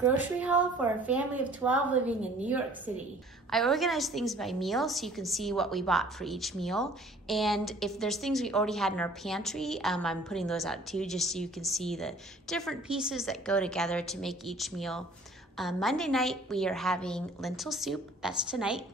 grocery haul for a family of 12 living in New York City. I organize things by meal so you can see what we bought for each meal. And if there's things we already had in our pantry, um, I'm putting those out too, just so you can see the different pieces that go together to make each meal. Um, Monday night, we are having lentil soup. That's tonight.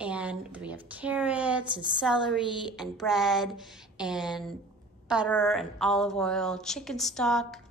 And we have carrots and celery and bread and butter and olive oil, chicken stock,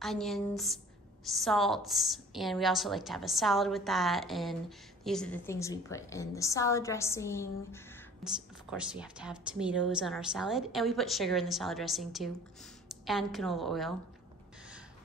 onions, salts, and we also like to have a salad with that. And these are the things we put in the salad dressing. And of course, we have to have tomatoes on our salad, and we put sugar in the salad dressing too, and canola oil.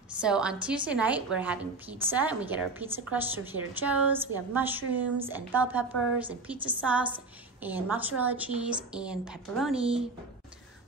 So on Tuesday night, we're having pizza, and we get our pizza crust from Trader Joe's. We have mushrooms and bell peppers and pizza sauce and mozzarella cheese and pepperoni.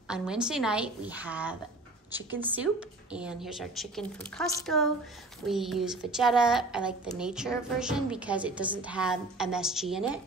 On Wednesday night, we have chicken soup, and here's our chicken from Costco. We use Vegeta. I like the nature version because it doesn't have MSG in it.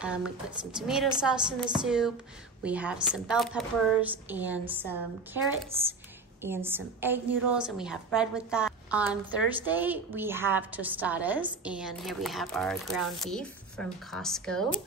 Um, we put some tomato sauce in the soup. We have some bell peppers and some carrots and some egg noodles, and we have bread with that. On Thursday, we have tostadas, and here we have our ground beef from Costco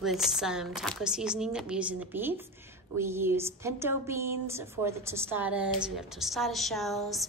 with some taco seasoning that we use in the beef. We use pinto beans for the tostadas. We have tostada shells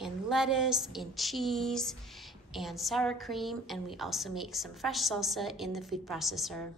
and lettuce and cheese and sour cream. And we also make some fresh salsa in the food processor.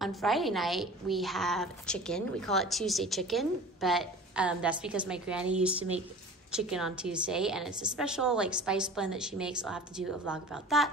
On Friday night, we have chicken. We call it Tuesday chicken, but um, that's because my granny used to make chicken on Tuesday, and it's a special like spice blend that she makes. I'll have to do a vlog about that.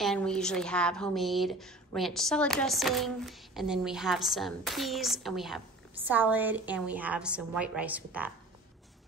And we usually have homemade ranch salad dressing, and then we have some peas, and we have salad, and we have some white rice with that.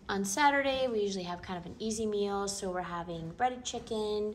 On Saturday, we usually have kind of an easy meal, so we're having breaded chicken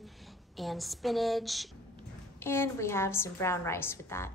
and spinach, and we have some brown rice with that.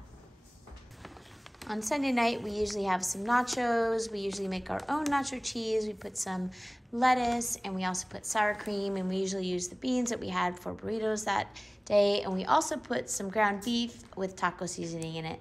On Sunday night, we usually have some nachos. We usually make our own nacho cheese. We put some lettuce and we also put sour cream and we usually use the beans that we had for burritos that day. And we also put some ground beef with taco seasoning in it.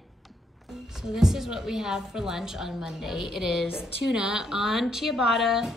So this is what we have for lunch on Monday. It is tuna on ciabatta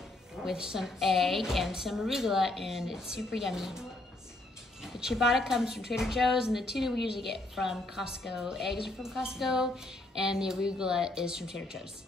with some egg and some arugula and it's super yummy. The ciabatta comes from Trader Joe's and the tuna we usually get from Costco. Eggs are from Costco and the arugula is from Trader Joe's.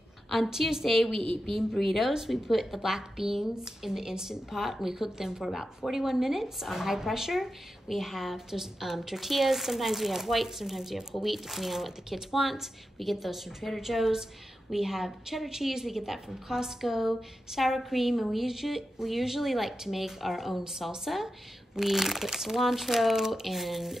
On Tuesday, we eat bean burritos. We put the black beans in the Instant Pot and we cook them for about 41 minutes on high pressure. We have just, um, tortillas. Sometimes we have white, sometimes we have whole wheat, depending on what the kids want. We get those from Trader Joe's. We have cheddar cheese. We get that from Costco. Sour cream, and we usually we usually like to make our own salsa. We put cilantro and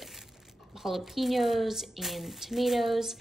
jalapenos and tomatoes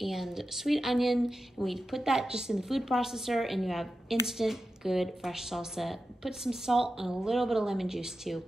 and sweet onion and we put that just in the food processor and you have instant good fresh salsa. Put some salt and a little bit of lemon juice too.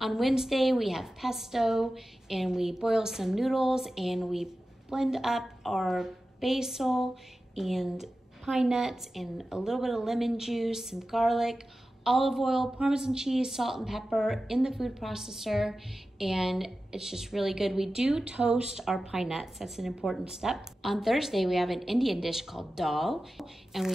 On wednesday we have pesto and we boil some noodles and we blend up our basil and pine nuts and a little bit of lemon juice some garlic olive oil, parmesan cheese, salt, and pepper in the food processor, and it's just really good. We do toast our pine nuts, that's an important step. On Thursday, we have an Indian dish called dal, and we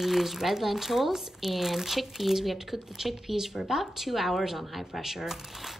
use red lentils and chickpeas. We have to cook the chickpeas for about two hours on high pressure,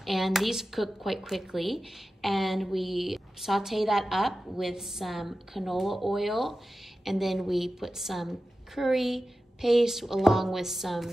and these cook quite quickly. And we saute that up with some canola oil, and then we put some curry paste along with some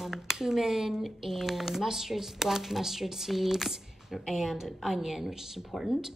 um, cumin and mustard, black mustard seeds, and an onion, which is important.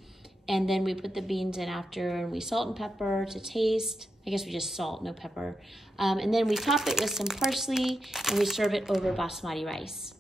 And then we put the beans in after, and we salt and pepper to taste. I guess we just salt, no pepper. Um, and then we top it with some parsley, and we serve it over basmati rice.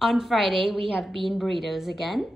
On Friday, we have bean burritos again.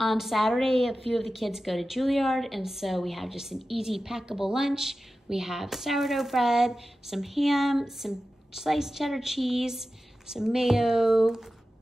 On Saturday, a few of the kids go to Juilliard, and so we have just an easy packable lunch. We have sourdough bread, some ham, some sliced cheddar cheese, some mayo,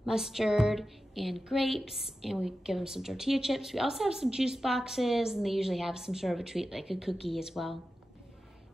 mustard, and grapes, and we give them some tortilla chips. We also have some juice boxes, and they usually have some sort of a treat like a cookie as well.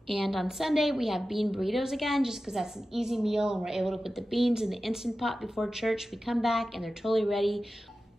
And on Sunday, we have bean burritos again, just because that's an easy meal, and we're able to put the beans in the Instant Pot before church. We come back, and they're totally ready.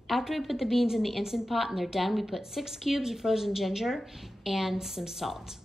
After we put the beans in the Instant Pot and they're done, we put six cubes of frozen ginger and some salt.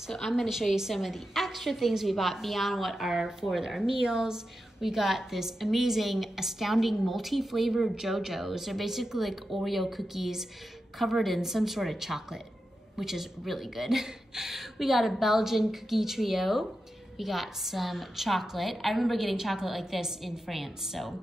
So I'm to show you some of the extra things we bought beyond what are for our meals. we got this amazing, astounding multi-flavored Joe-Joe's. They're basically like Oreo cookies covered in some sort of chocolate, which is really good. we got a Belgian cookie trio. We got some chocolate. I remember getting chocolate like this in France, so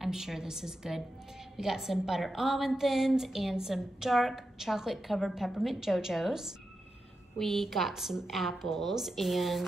I'm sure this is good. We got some butter almond thins and some dark chocolate covered peppermint Joe-Joe's we got some apples and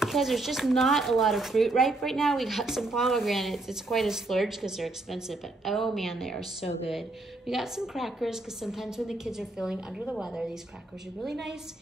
because there's just not a lot of fruit ripe right now we got some pomegranates. It's quite a splurge because they're expensive but oh man they are so good. We got some crackers because sometimes when the kids are feeling under the weather these crackers are really nice.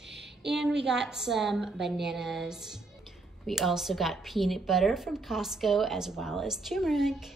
And we got some bananas. We also got peanut butter from Costco as well as turmeric.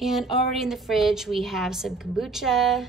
And already in the fridge we have some kombucha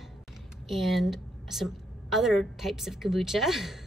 and some other types of kombucha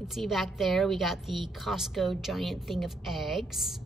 can see back there, we got the Costco giant thing of eggs.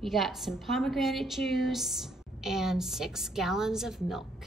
We got some pomegranate juice and six gallons of milk.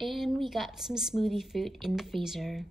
And we got some smoothie fruit in the freezer.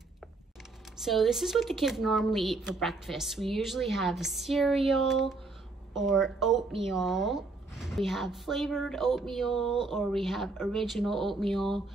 So this is what the kids normally eat for breakfast. We usually have cereal or oatmeal. We have flavored oatmeal or we have original oatmeal.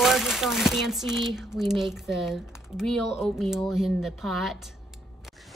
Or if we're feeling fancy, we make the real oatmeal in the pot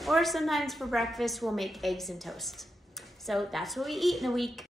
or sometimes for breakfast, we'll make eggs and toast. So that's what we eat in a week.